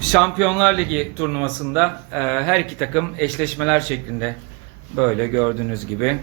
Şampiyonlar Ligi turnuvasında e, her iki takım eşleşmeler şeklinde böyle gördüğünüz gibi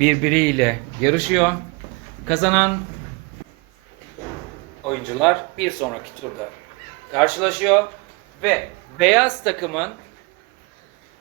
birbiriyle yarışıyor. Kazanan oyuncular bir sonraki turda karşılaşıyor ve beyaz takımın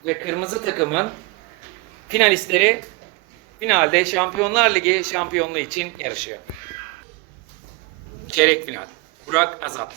ve kırmızı takımın finalistleri finalde Şampiyonlar Ligi şampiyonluğu için yarışıyor. Çeyrek final. Burak Azat.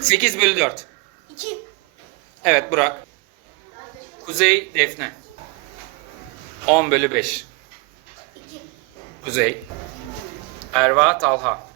8 bölü 4. 2. Evet Burak. Kuzey Defne. 10 bölü 5. 2. Kuzey. Erva Talha.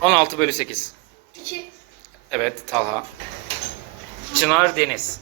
16 bölü 8. 2. Evet Talha. Çınar Deniz.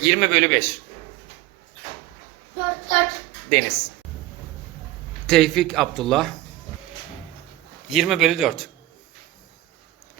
20 bölü 5. 4. 4. Deniz. Tevfik Abdullah. 20 bölü 4.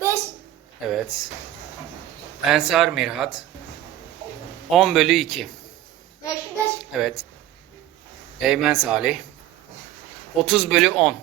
5. Evet. Ensar Mirhat. 10 bölü 2. 5. 5. Evet. Eymen Salih. 30 bölü 10.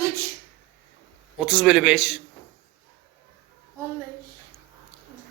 3. 30 bölü 5. 15.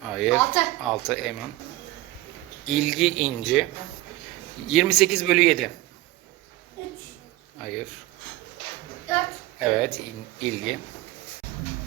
Hayır. Altı. 6 Eymen. İlgi İnci. 28 bölü 7. 3. Hayır. 4. Evet İl- ilgi.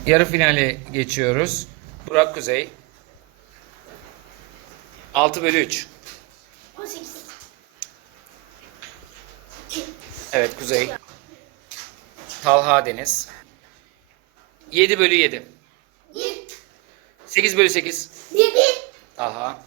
Yarı finale geçiyoruz. Burak Kuzey. 6 bölü 3. 18. Evet Kuzey. Talha Deniz. 7 bölü 7. 1. 8 bölü 8. 1. 1. Talha.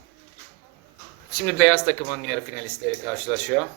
Şimdi beyaz takımın yarı finalistleri karşılaşıyor.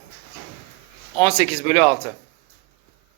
18 bölü 6.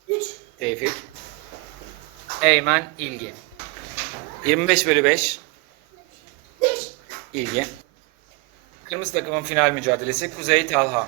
3. Tevfik. Eymen İlgi. 25 bölü 5. 5. İlgi. Kırmızı takımın final mücadelesi Kuzey Talha.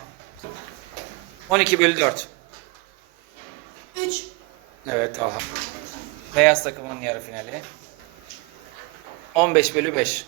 12 bölü 4. 3. Evet Talha. Beyaz takımın yarı finali. 15 bölü 5.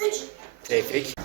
3. Tevfik.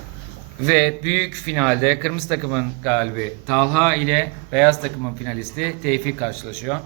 Ve büyük finalde kırmızı takımın galibi Talha ile beyaz takımın finalisti Tevfik karşılaşıyor.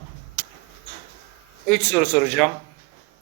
3 soru soracağım.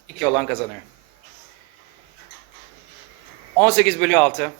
2 olan kazanıyor. 18 bölü 6.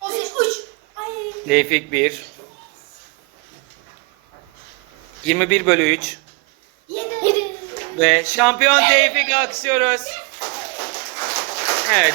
18. 3. Ay. Tevfik 1. 21 bölü 3. 7. 7. Ve şampiyon Tevfik alkışlıyoruz. Evet.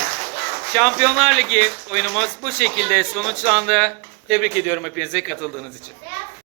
Şampiyonlar Ligi oyunumuz bu şekilde sonuçlandı. Tebrik ediyorum hepinize katıldığınız için.